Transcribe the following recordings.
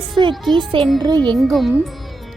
கீசு கீசென்று எங்கும்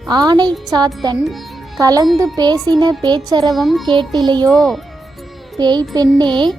ஆனை சாத்தன் கலந்து பேசின பேச்சரவம் கேட்டிலையோ? பேய் பெண்ணே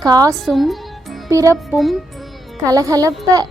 காசும் பிறப்பும் கலகலப்ப.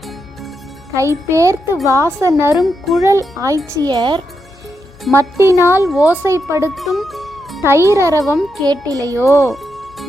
கைபேர்த்து வாச நரும் குழல் ஆய்ச்சியர் மத்தினால் ஓசைப்படுத்தும் தயிரரவம் கேட்டிலையோ?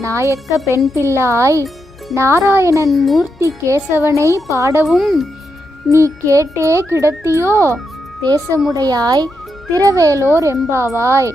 நாயக்க பெண் பிள்ளாய் நாராயணன் மூர்த்தி கேசவனை பாடவும் நீ கேட்டே கிடத்தியோ? தேசமுடையாய் திரவேலோர் எம்பாவாய்.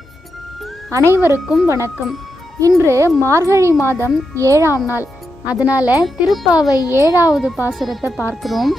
அனைவருக்கும் வணக்கம். இன்று மார்கழி மாதம் ஏழாம் நாள். அதனால திருப்பாவை ஏழாவது பாசுரத்தை பார்க்கிறோம்.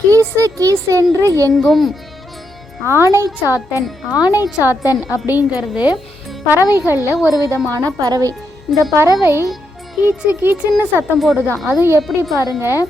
கீசு கீசென்று எங்கும். ஆனை சாத்தன் ஆனை சாத்தன் அப்படிங்கிறது பறவைகளில் ஒரு விதமான பறவை. இந்த பறவை கீச்சு கீச்சுன்னு சத்தம் போடுதான். அதுவும் எப்படி பாருங்கள்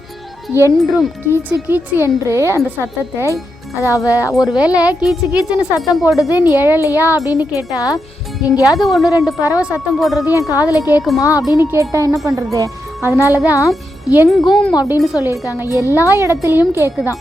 என்றும் கீச்சு கீச்சு என்று அந்த சத்தத்தை அது அவ ஒருவேளை கீச்சு கீச்சுன்னு சத்தம் போடுது நீ எழலையா அப்படின்னு கேட்டால் எங்கேயாவது ஒன்று ரெண்டு பறவை சத்தம் போடுறது என் காதில் கேட்குமா அப்படின்னு கேட்டால் என்ன பண்ணுறது அதனால தான் எங்கும் அப்படின்னு சொல்லியிருக்காங்க. எல்லா இடத்துலையும் கேட்குதான்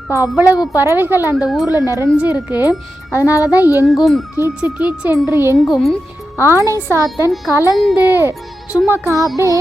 இப்போ அவ்வளவு பறவைகள் அந்த ஊரில் நிறைஞ்சு இருக்குது அதனால தான் எங்கும் கீச்சு கீச்சு என்று எங்கும் ஆனை சாத்தன் கலந்து சும்மா கா அப்படியே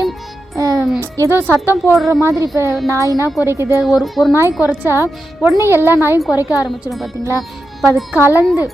ஏதோ சத்தம் போடுற மாதிரி இப்போ நாயினா குறைக்குது. ஒரு ஒரு நாய் குறைச்சா உடனே எல்லா நாயும் குறைக்க ஆரம்பிச்சிடும் பார்த்தீங்களா இப்போ அது கலந்து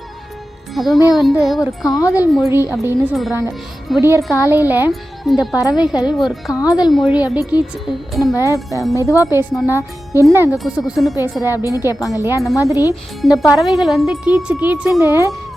அதுவுமே வந்து ஒரு காதல் மொழி அப்படின்னு சொல்கிறாங்க விடியற் காலையில் இந்த பறவைகள் ஒரு காதல் மொழி அப்படியே கீச்சு நம்ம மெதுவாக பேசணுன்னா என்ன அங்கே குசு குசுன்னு பேசுகிற அப்படின்னு கேட்பாங்க இல்லையா? அந்த மாதிரி இந்த பறவைகள் வந்து கீச்சு கீச்சுன்னு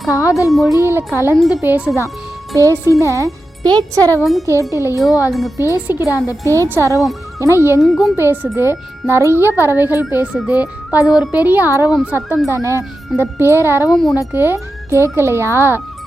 காதல் மொழியில் கலந்து பேசுதான். பேசின பேச்சரவம் கேட்டிலையோ? அதுங்க பேசிக்கிற அந்த பேச்சரவம் ஏன்னா எங்கும் பேசுது நிறைய பறவைகள் பேசுது இப்போ அது ஒரு பெரிய அரவம் சத்தம் தானே? அந்த பேரரவம் உனக்கு கேட்கலையா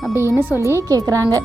அப்படின்னு சொல்லி கேட்குறாங்க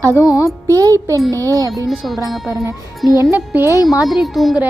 அதுவும் பேய் பெண்ணே அப்படின்னு சொல்கிறாங்க பாருங்கள் நீ என்ன பேய் மாதிரி தூங்குற?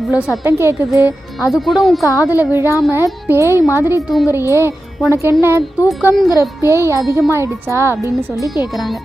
இவ்வளோ சத்தம் கேட்குது அது கூட உன் காதில் விழாமல் பேய் மாதிரி தூங்குறியே? உனக்கு என்ன தூக்கம்ங்கிற பேய் அதிகமாயிடுச்சா அப்படின்னு சொல்லி கேட்குறாங்க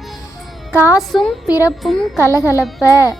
காசும் பிறப்பும் கலகலப்ப.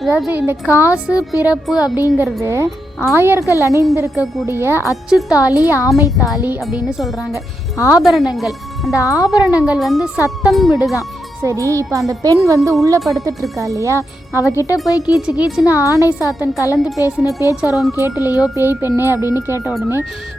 அதாவது இந்த காசு பிறப்பு அப்படிங்கிறது ஆயர்கள் அணிந்திருக்கக்கூடிய அச்சுத்தாலி ஆமைத்தாலி அப்படின்னு சொல்கிறாங்க ஆபரணங்கள். அந்த ஆபரணங்கள் வந்து சத்தம் விடுதான். சரி இப்போ அந்த பெண் வந்து உள்ளே படுத்துட்டு இருக்கா இல்லையா? அவகிட்ட போய் கீச்சு கீச்சுன்னு ஆணை சாத்தன் கலந்து பேசின பேச்சரவம் கேட்டலையோ பேய் பெண்ணே அப்படின்னு கேட்ட உடனே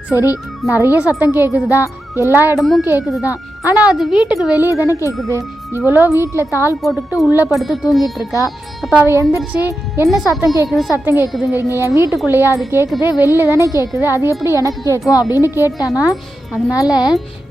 சரி நிறைய சத்தம் கேட்குது தான் எல்லா இடமும் கேட்குது தான் ஆனால் அது வீட்டுக்கு வெளியே தானே கேட்குது இவ்வளோ வீட்டில் தாள் போட்டுக்கிட்டு உள்ளே படுத்து தூங்கிட்டு இருக்கா அப்போ அவள் எந்திரிச்சு என்ன சத்தம் கேட்குது சத்தம் கேட்குதுங்கிறீங்க என் வீட்டுக்குள்ளேயா? அது கேட்குது வெளில தானே கேட்குது அது எப்படி எனக்கு கேட்கும் அப்படின்னு கேட்டானா அதனால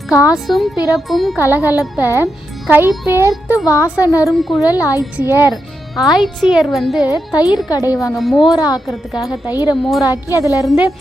காசும் பிறப்பும் கலகலப்ப கைப்பேர்த்து வாசனரும் குழல் ஆய்ச்சியர். ஆய்ச்சியர் வந்து தயிர் கடைவாங்க மோர் ஆக்குறதுக்காக தயிரை மோராக்கி அதிலிருந்து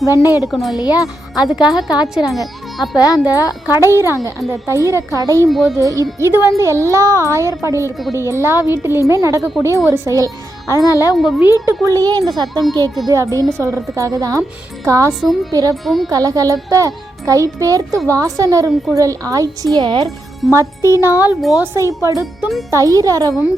வெண்ணெய் எடுக்கணும் இல்லையா? அதுக்காக காய்ச்சுறாங்க. அப்போ அந்த கடையிறாங்க. அந்த தயிரை கடையும் போது இது இது வந்து எல்லா ஆயர்பாடியில் இருக்கக்கூடிய எல்லா வீட்டிலையுமே நடக்கக்கூடிய ஒரு செயல். அதனால் உங்கள் வீட்டுக்குள்ளேயே இந்த சத்தம் கேட்குது அப்படின்னு சொல்கிறதுக்காக தான் காசும் பிறப்பும் கலகலப்ப கைப்பேர்த்து வாசனரும் குழல் ஆய்ச்சியர் மத்தினால் ஓசைப்படுத்தும் தயிர் அறவும்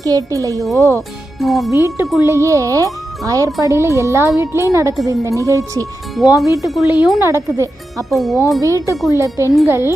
கேட்டிலையோ? உன் வீட்டுக்குள்ளேயே ஆயர்பாடியில் எல்லா வீட்லேயும் நடக்குது இந்த நிகழ்ச்சி. உன் வீட்டுக்குள்ளேயும் நடக்குது. அப்போ உன் வீட்டுக்குள்ள பெண்கள்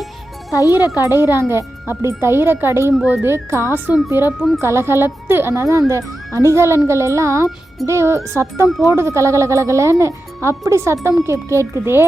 தயிரை கடையிறாங்க. அப்படி தயிரை கடையும் போது காசும் பிறப்பும் கலகலத்து அதனால அந்த அணிகலன்கள் எல்லாம் இதே சத்தம் போடுது கலகல கலகலன்னு. அப்படி சத்தம் கே கேட்குதே.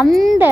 அந்த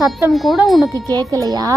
சத்தம் கூட உனக்கு கேட்கலையா?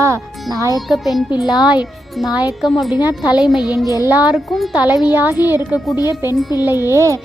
நாயக்க பெண் பிள்ளாய் நாயக்கம் அப்படின்னா தலைமை. எங்கள் எல்லாருக்கும் தலைவியாகி இருக்கக்கூடிய பெண் பிள்ளையே.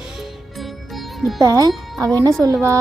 இப்போ அவள் என்ன சொல்லுவா?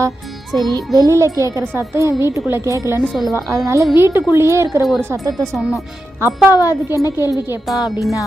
சரி வெளியில் கேட்குற சத்தம் என் வீட்டுக்குள்ளே கேட்கலன்னு சொல்லுவாள் அதனால வீட்டுக்குள்ளேயே இருக்கிற ஒரு சத்தத்தை சொன்னோம். அப்பாவை அதுக்கு என்ன கேள்வி கேட்பா அப்படின்னா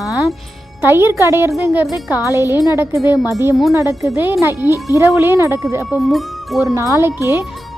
தயிர் கடையிறதுங்கிறது காலையிலையும் நடக்குது மதியமும் நடக்குது நான் இ இரவுலேயும் நடக்குது. அப்போ மு ஒரு நாளைக்கு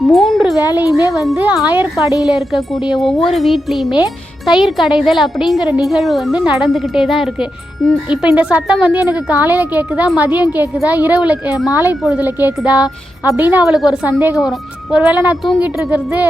மூன்று வேலையுமே வந்து ஆயர்பாடியில் இருக்கக்கூடிய ஒவ்வொரு வீட்லேயுமே தயிர் கடைதல் அப்படிங்கிற நிகழ்வு வந்து நடந்துக்கிட்டே தான் இருக்குது இப்போ இந்த சத்தம் வந்து எனக்கு காலையில் கேட்குதா மதியம் கேட்குதா இரவில் மாலை பொழுதில் கேட்குதா அப்படின்னு அவளுக்கு ஒரு சந்தேகம் வரும். ஒருவேளை நான் தூங்கிட்டு இருக்கிறது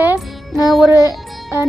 ஒரு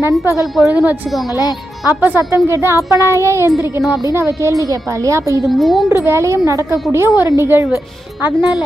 நண்பகல் பொழுதுன்னு வச்சுக்கோங்களேன். அப்போ சத்தம் கேட்டு அப்போ நான் ஏன் எந்திரிக்கணும் அப்படின்னு அவள் கேள்வி கேட்பா இல்லையா? அப்போ இது மூன்று வேலையும் நடக்கக்கூடிய ஒரு நிகழ்வு. அதனால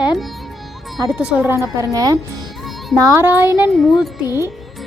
அடுத்து சொல்கிறாங்க பாருங்க. நாராயணன் மூர்த்தி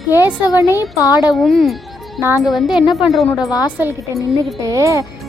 கேசவனை பாடவும் நாங்கள் வந்து என்ன பண்ணுறோம் உன்னோட வாசல்கிட்ட நின்றுக்கிட்டு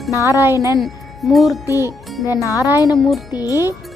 நாராயணன் மூர்த்தி இந்த நாராயணமூர்த்தி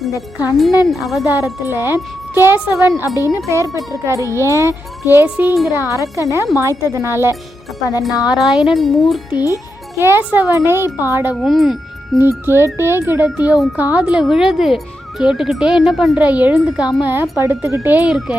இந்த கண்ணன் அவதாரத்தில் கேசவன் அப்படின்னு பெயர் பெற்றிருக்காரு. ஏன்? கேசிங்கிற அரக்கனை மாய்த்ததுனால. அப்போ அந்த நாராயணன் மூர்த்தி கேசவனை பாடவும் நீ கேட்டே கிடத்தியோ உன் காதில் விழுது. கேட்டுக்கிட்டே என்ன பண்ணுற எழுந்துக்காம படுத்துக்கிட்டே இருக்க.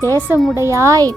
தேசமுடையாய்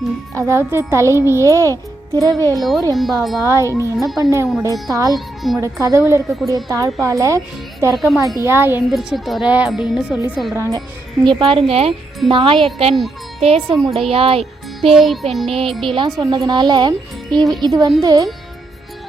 ம், அதாவது தலைவியே திரவேலோர் எம்பாவாய் நீ என்ன பண்ண? உன்னுடைய தாள் உன்னோட கதவில் இருக்கக்கூடிய தாழ்பாலை திறக்க மாட்டியா? எந்திரிச்சு தொற அப்படின்னு சொல்லி சொல்கிறாங்க இங்கே பாருங்க நாயக்கன் தேசமுடையாய் பேய் பெண்ணே இப்படிலாம் சொன்னதுனால இது இது வந்து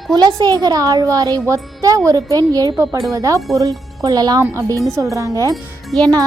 குலசேகர ஆழ்வாரை ஒத்த ஒரு பெண் எழுப்பப்படுவதா பொருள்? கொள்ளலாம் அப்படின்னு சொல்கிறாங்க ஏன்னா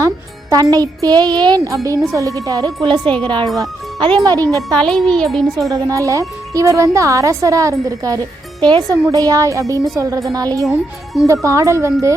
தன்னை பேயேன் அப்படின்னு சொல்லிக்கிட்டாரு குலசேகர ஆழ்வார். அதே மாதிரி இங்கே தலைவி அப்படின்னு சொல்கிறதுனால இவர் வந்து அரசராக இருந்திருக்காரு. தேசமுடையாய் அப்படின்னு சொல்கிறதுனாலையும் இந்த பாடல் வந்து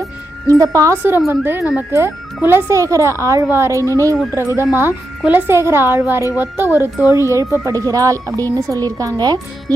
இந்த பாசுரம் வந்து நமக்கு குலசேகர ஆழ்வாரை நினைவூட்டுற விதமாக குலசேகர ஆழ்வாரை ஒத்த ஒரு தோழி எழுப்பப்படுகிறாள் அப்படின்னு சொல்லியிருக்காங்க.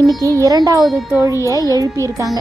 இன்னைக்கு இரண்டாவது தோழியை எழுப்பியிருக்காங்க.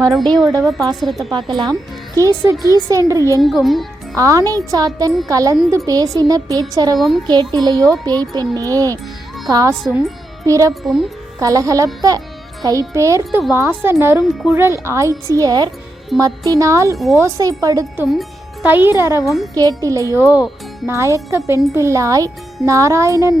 மறுபடியும் ஒரு தடவை பாசுரத்தை பார்க்கலாம். கீசு கீஸ் என்று எங்கும் ஆனை சாத்தன் கலந்து பேசின பேச்சரவம் கேட்டிலையோ பேய் பெண்ணே காசும் பிறப்பும் கலகலப்ப கைப்பேர்த்து வாச நரும் குழல் ஆய்ச்சியர் மத்தினால் ஓசைப்படுத்தும் தயிரரவம் கேட்டிலையோ. நாயக்க பெண் பிள்ளாய் நாராயணன்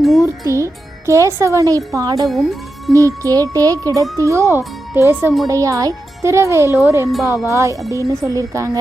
மூர்த்தி கேசவனை பாடவும் நீ கேட்டே கிடத்தியோ. பேசமுடையாய் திரவேலோர் எம்பாவாய் அப்படின்னு சொல்லியிருக்காங்க.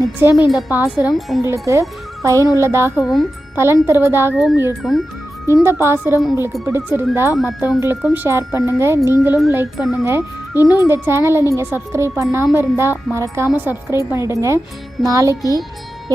நிச்சயம் இந்த பாசுரம் உங்களுக்கு பயனுள்ளதாகவும் பலன் தருவதாகவும் இருக்கும். இந்த பாசுரம் உங்களுக்கு பிடிச்சிருந்தா மற்றவங்களுக்கும் ஷேர் பண்ணுங்கள் நீங்களும் லைக் பண்ணுங்கள் இன்னும் இந்த சேனலை நீங்கள் சப்ஸ்கிரைப் பண்ணாமல் இருந்தால் மறக்காமல் சப்ஸ்கிரைப் பண்ணிவிடுங்க நாளைக்கு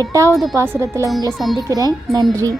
எட்டாவது பாசுரத்தில் உங்களை சந்திக்கிறேன். நன்றி.